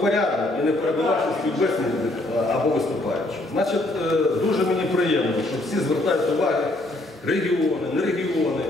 порядок і не перебувати співбесіди е, або виступаючи. Значить, е, дуже мені приємно, що всі звертають увагу регіони, не регіони,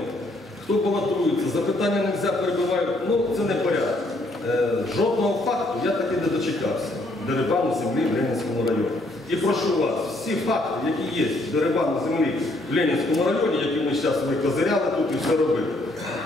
хто балотується, запитання не можна перебувають. Ну, це не порядок. Е, жодного факту я таки не дочекався дерибану землі в Ленінському районі. І прошу вас, всі факти, які є в дерибану землі в Ленінському районі, які ми зараз викозиряли тут і все робили,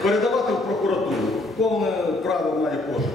передавати в прокуратуру. Повне право має кожен.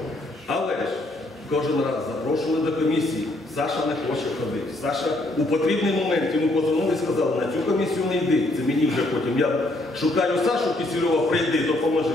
Кожен раз запрошували до комісії. Саша не хоче ходити. Саша у потрібний момент йому позвонили і сказали, на цю комісію не йди. Це мені вже потім. Я шукаю Сашу Кисельова, прийди, допоможи.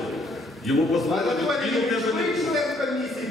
Йому позвонили, він у тебе не буде.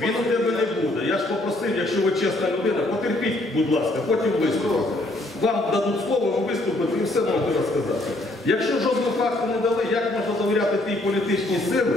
Він у тебе не буде. Я ж попросив, якщо ви чесна людина, потерпіть, будь ласка, потім виступите. Вам дадуть слово, ви виступите і все можете розказати. Якщо жодного факту не дали, як можна довіряти тій політичній силі,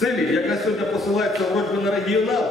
силі, яка сьогодні посилається вроді на регіонал,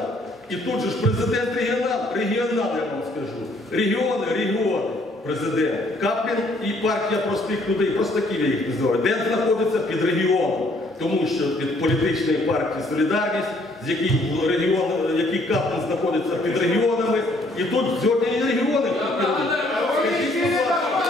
і тут же ж президент регіонал, регіонал, я вам скажу. Регіони, регіони, президент. Каплін і партія простих людей, простаків я їх називаю. Де знаходиться під регіоном. Тому що під політичної партії Солідарність, з який регіон, який Каплін знаходиться під регіонами, і тут сьогодні і регіони керують. Скажіть, будь ласка,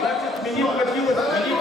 значить, мені б хотілося, мені,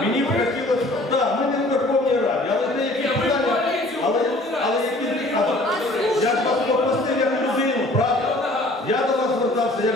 мені б хотілося, так, ми не в Верховній Раді, але деякі питання, але, але які але, я ж вас попросив як людину, правда? Я до вас звертався як до людини. Я до вас звернувся як до чесно і порядно, да? не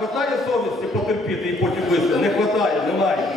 вистачає совісті потерпіти і потім вийти, не вистачає, немає.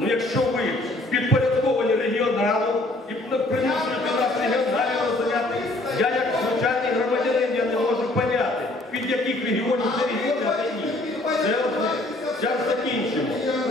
Ну якщо ви підпорядковані регіоналу і примушуєте нас регіоналів розганяти, я як звичайний громадянин я не можу поняти, під яких регіонів це регіони, а де ні. Це одне. Зараз закінчимо.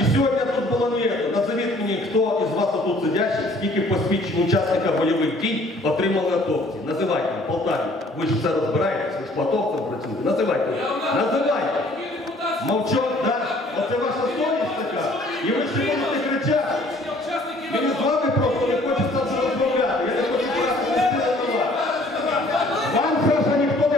І сьогодні тут було не це. Назовіть мені, хто із вас тут сидячих, скільки посвідчень учасника бойових дій отримали атовці. Називайте Полтаві. Ви ж все розбираєтесь, ви ж по атовцям працюєте. Називайте. Називайте. Мовчок, так?